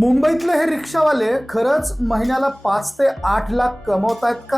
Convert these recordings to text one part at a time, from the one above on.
मुंबईतले हे रिक्षावाले खरंच महिन्याला पाच ते आठ लाख कमवत आहेत का?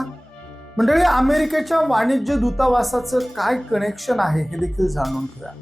मंडळी अमेरिकेच्या वाणिज्य दूतावासाचं काय कनेक्शन आहे हे देखील जाणून घेऊया.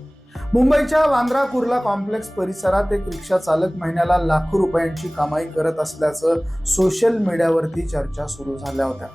मुंबईच्या वांद्रा कुर्ला कॉम्प्लेक्स परिसरात एक रिक्षा चालक महिन्याला लाखो रुपयांची कमाई करत असल्याचं सोशल मीडियावरती चर्चा सुरू झाल्या होत्या.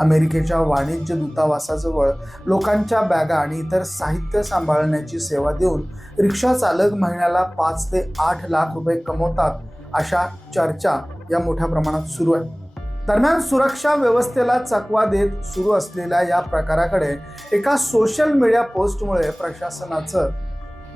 अमेरिकेच्या वाणिज्य दूतावासाजवळ लोकांच्या बॅगा आणि इतर साहित्य सांभाळण्याची सेवा देऊन रिक्षा चालक महिन्याला पाच ते आठ लाख रुपये कमवतात अशा चर्चा या मोठ्या प्रमाणात सुरू आहे. दरम्यान सुरक्षा व्यवस्थेला चकवा देत सुरू असलेल्या या प्रकाराकडे एका सोशल मीडिया पोस्टमुळे प्रशासनाचं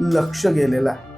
लक्ष गेलेलं आहे.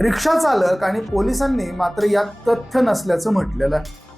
रिक्षा चालक आणि पोलिसांनी मात्र यात तथ्य नसल्याचं म्हटलेलं आहे.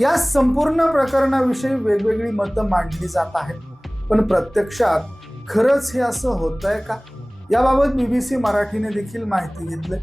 या संपूर्ण प्रकरणाविषयी वेगवेगळी मतं मांडली जात आहेत. पण प्रत्यक्षात खरंच हे असं होतंय आहे का? याबाबत बीबीसी मराठीने देखील माहिती घेतली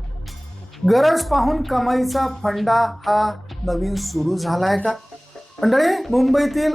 गरज पाहून कमाईचा फंडा हा नवीन सुरू झाला आहे का? मंडळी मुंबईतील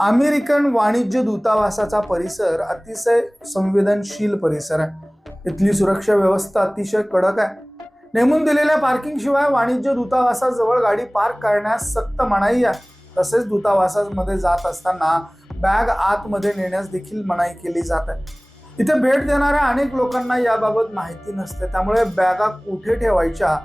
अमेरिकन वाणिज्य दूतावासाचा परिसर अतिशय संवेदनशील परिसर आहे. इथली सुरक्षा व्यवस्था अतिशय कडक आहे. नेमून दिलेल्या पार्किंग शिवाय वाणिज्य दूतावासाजवळ गाडी पार्क करण्यास सक्त मनाई आहे. तसेच दूतावासामध्ये जात असताना बॅग आतमध्ये नेण्यास देखील मनाई केली जात आहे. इथे भेट देणाऱ्या अनेक लोकांना याबाबत माहिती नसते. त्यामुळे बॅगा कुठे ठेवायच्या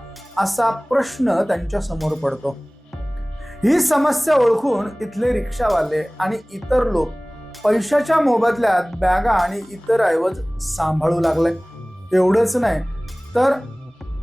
असा प्रश्न त्यांच्यासमोर पडतो. ही समस्या ओळखून इथले रिक्षावाले आणि इतर लोक पैशाच्या मोबदल्यात बॅगा आणि इतर ऐवज सांभाळू लागले. एवढंच नाही तर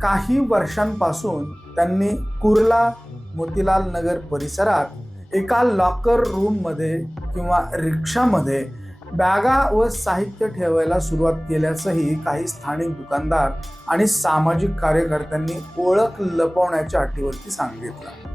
काही वर्षांपासून त्यांनी कुर्ला मोतीलाल नगर परिसरात एका लॉकर रूममध्ये किंवा रिक्षामध्ये बॅगा व साहित्य ठेवायला सुरुवात केल्याचंही काही स्थानिक दुकानदार आणि सामाजिक कार्यकर्त्यांनी ओळख लपवण्याच्या अटीवरती सांगितलं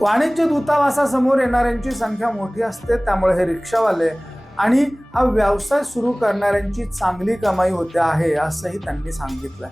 वाणिज्य दूतावासासमोर येणाऱ्यांची संख्या मोठी असते त्यामुळे हे रिक्षावाले आणि हा व्यवसाय सुरू करणाऱ्यांची चांगली कमाई होते आहे असंही त्यांनी सांगितलं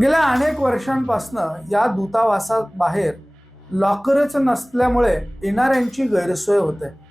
गेल्या अनेक वर्षांपासून या दूतावासाबाहेर लॉकरच नसल्यामुळे येणाऱ्यांची गैरसोय होते.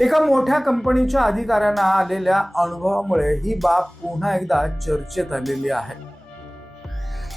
एका मोठ्या कंपनीच्या अधिकाऱ्यांना आलेल्या अनुभवामुळे ही बाब पुन्हा एकदा चर्चेत आलेली आहे.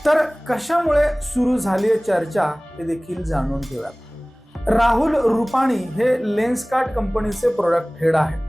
तर कशामुळे सुरू झाली आहे चर्चा हे देखील जाणून घेऊयात. राहुल रुपाणी हे लेन्सकार्ट कंपनीचे प्रोडक्ट हेड आहेत.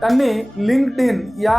त्यांनी लिंक्ड इन या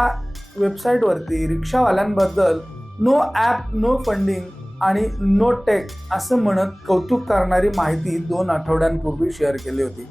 वेबसाईटवरती रिक्षावाल्यांबद्दल नो ॲप नो फंडिंग आणि नो टेक असं म्हणत कौतुक करणारी माहिती दोन आठवड्यांपूर्वी शेअर केली होती.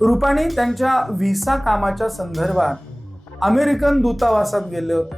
रुपाणी त्यांच्या व्हिसा कामाच्या संदर्भात अमेरिकन दूतावासात गेले होते.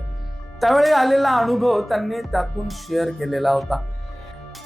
त्यावेळी आलेला अनुभव त्यांनी त्यातून शेअर केलेला होता.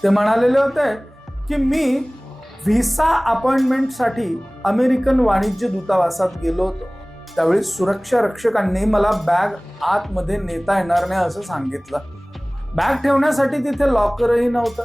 ते म्हणालेले होते की मी व्हिसा अपॉइंटमेंटसाठी अमेरिकन वाणिज्य दूतावासात गेलो होतो. त्यावेळी सुरक्षा रक्षकांनी मला बॅग आतमध्ये नेता येणार नाही असं सांगितलं. बॅग ठेवण्यासाठी तिथे लॉकरही नव्हतं.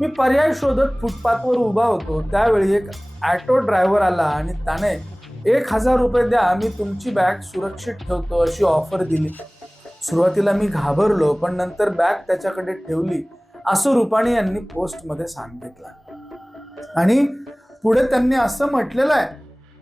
मी पर्याय शोधत फुटपाथवर उभा होतो. त्यावेळी एक ॲटो ड्रायव्हर आला आणि त्याने एक हजार रुपये द्या मी तुमची बॅग सुरक्षित ठेवतो अशी ऑफर दिली. सुरुवातीला मी घाबरलो पण नंतर बॅग त्याच्याकडे ठेवली असं रुपाणी यांनी पोस्टमध्ये सांगितलं. आणि पुढे त्यांनी असं म्हटलेलं आहे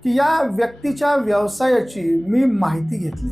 की या व्यक्तीच्या व्यवसायाची मी माहिती घेतली.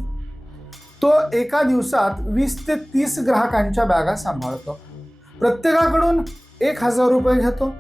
तो एका दिवसात वीस ते तीस ग्राहकांच्या बॅगा सांभाळतो. प्रत्येकाकडून एक हजार रुपये घेतो.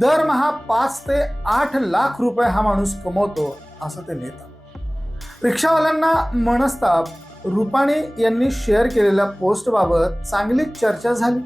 दरमहा पाच ते आठ लाख रुपये हा माणूस कमवतो असं ते लिहितात रिक्षावाल्यांना मनस्ताप रुपाणी यांनी शेअर केलेल्या पोस्टबाबत चांगलीच चर्चा झाली.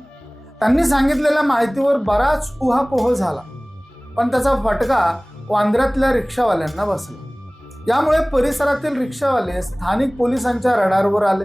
त्यांनी सांगितलेल्या माहितीवर बराच उहापोह झाला. पण त्याचा फटका वांद्र्यातल्या रिक्षावाल्यांना बसला. यामुळे परिसरातील रिक्षावाले स्थानिक पोलिसांच्या रडारवर आले.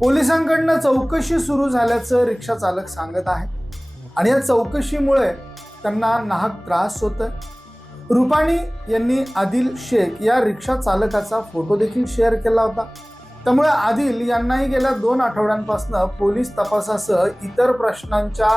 पोलिसांकडनं चौकशी सुरू झाल्याचं रिक्षा चालक सांगत आहे आणि या चौकशीमुळे त्यांना नाहक त्रास होतोय. रुपाणी यांनी आदिल शेख या रिक्षा चालकाचा फोटो देखील शेअर केला होता. त्यामुळे आदिल यांनाही गेल्या दोन आठवड्यांपासून पोलीस तपासासह इतर प्रश्नांच्या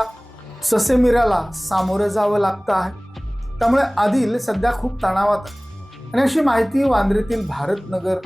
ससेमिराला सामोरं जावं लागतं आहे. त्यामुळे आदिल सध्या खूप तणावात आहे. आणि अशी माहिती वांद्रेतील भारतनगर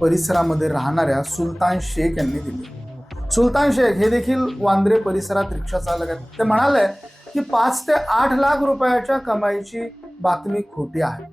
परिसरामध्ये राहणाऱ्या सुलतान शेख यांनी दिली. सुलतान शेख हे देखील वांद्रे परिसरात रिक्षा चालक आहेत. ते म्हणाले की पाच ते आठ लाख रुपयाच्या कमाईची बातमी खोटी आहे.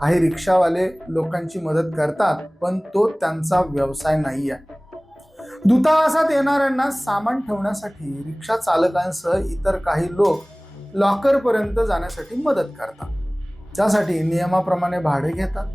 काही रिक्षावाले लोकांची मदत करतात पण तो त्यांचा व्यवसाय नाही आहे दूतावासात येणाऱ्यांना सामान ठेवण्यासाठी रिक्षा चालकांसह इतर काही लोक लॉकरपर्यंत जाण्यासाठी मदत करतात. त्यासाठी नियमाप्रमाणे भाडे घेतात.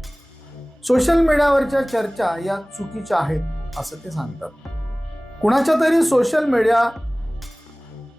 सोशल मीडियावरच्या चर्चा या चुकीच्या आहेत असं ते सांगतात. कुणाच्या तरी सोशल मीडिया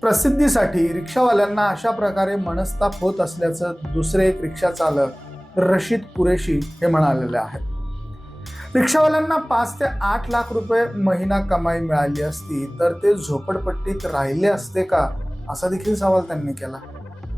प्रसिद्धीसाठी रिक्षावाल्यांना अशा प्रकारे मनस्ताप होत असल्याचं दुसरे एक रिक्षा चालक रशीद कुरेशी हे म्हणालेले आहेत. रिक्षावाल्यांना पाच ते आठ लाख रुपये महिना कमाई मिळाली असती तर ते झोपडपट्टीत राहिले असते का? असा देखील सवाल त्यांनी केला.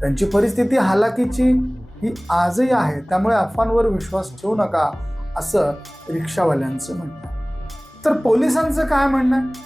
त्यांची परिस्थिती हालाकीची ही आजही आहे त्यामुळे अफवांवर विश्वास ठेवू नका असं रिक्षावाल्यांचं म्हणणं तर पोलिसांचं काय म्हणणं आहे?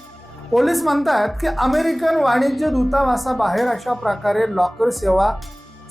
पोलीस म्हणतात की अमेरिकन वाणिज्य दूतावासाबाहेर अशा प्रकारे लॉकर सेवा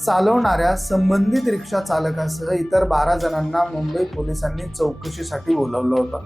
चालवणाऱ्या संबंधित रिक्षा चालकासह इतर बारा जणांना मुंबई पोलिसांनी चौकशीसाठी बोलावलं होतं.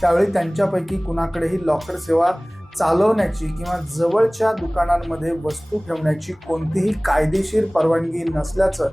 त्यावेळी त्यांच्यापैकी कुणाकडेही लॉकर सेवा चालवण्याची किंवा जवळच्या दुकानांमध्ये वस्तू ठेवण्याची कोणतीही कायदेशीर परवानगी नसल्याचं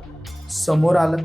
समोर आलं.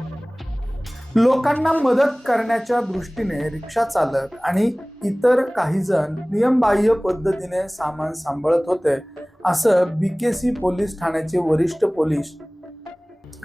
लोकांना मदत करण्याच्या दृष्टीने रिक्षा चालक आणि इतर काही जण नियमबाह्य पद्धतीने सामान सांभाळत होते असं बी केसी पोलीस ठाण्याचे वरिष्ठ पोलीस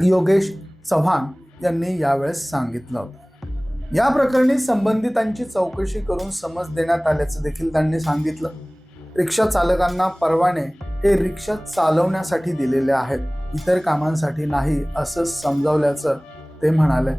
योगेश चव्हाण यांनी यावेळेस सांगितलं होतं. या प्रकरणी संबंधितांची चौकशी करून समज देण्यात आल्याचं देखील त्यांनी सांगितलं. रिक्षा चालकांना परवाने हे रिक्षा चालवण्यासाठी दिलेले आहेत इतर कामांसाठी नाही असं समजावल्याचं ते म्हणाले.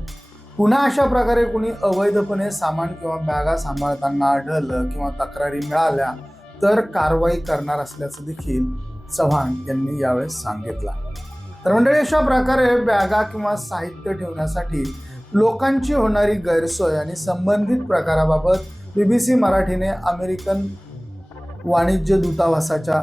पुन्हा अशा प्रकारे कुणी अवैधपणे सामान किंवा बॅगा सांभाळताना आढळलं किंवा तक्रारी मिळाल्या तर कारवाई करणार असल्याचं देखील चव्हाण यांनी यावेळेस सांगितलं. तर मंडळी अशा प्रकारे बॅगा किंवा साहित्य ठेवण्यासाठी लोकांची होणारी गैरसोय आणि संबंधित प्रकाराबाबत बीबीसी मराठीने अमेरिकन वाणिज्य दूतावासाच्या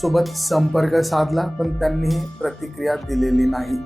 सोबत संपर्क साधला पण त्यांनीही प्रतिक्रिया दिलेली नाही.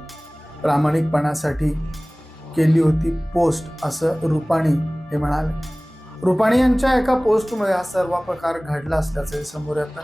प्रामाणिकपणासाठी केली होती पोस्ट असं रुपाणी हे म्हणाले. रुपाणी यांच्या एका पोस्टमुळे हा सर्व प्रकार घडला असल्याचे समोर येतं.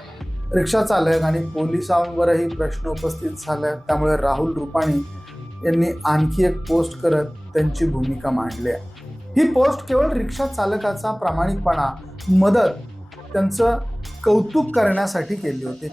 रिक्षा चालक आणि पोलिसांवरही प्रश्न उपस्थित झाला. त्यामुळे राहुल रुपाणी यांनी आणखी एक पोस्ट करत त्यांची भूमिका मांडली. आहे ही पोस्ट केवळ रिक्षा चालकाचा प्रामाणिकपणा मदत त्यांचं कौतुक करण्यासाठी केली होती.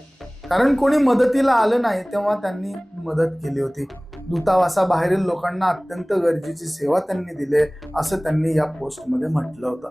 कारण कोणी मदतीला आलं नाही तेव्हा त्यांनी मदत केली होती. दूतावासाबाहेरील लोकांना अत्यंत गरजेची सेवा त्यांनी दिली असं त्यांनी या पोस्टमध्ये म्हटलं होतं.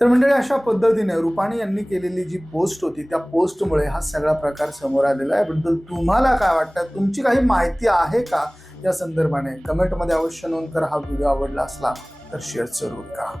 तर मंडळी अशा पद्धतीने रुपाणी यांनी केलेली जी पोस्ट होती त्या पोस्टमुळे हा सगळा प्रकार समोर आलेला आहे. याबद्दल तुम्हाला काय वाटतं? तुमची काही माहिती आहे का? या संदर्भाने कमेंटमध्ये अवश्य नोंद करा. हा व्हिडिओ आवडला असला तर शेअर जरूर करा.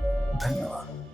धन्यवाद.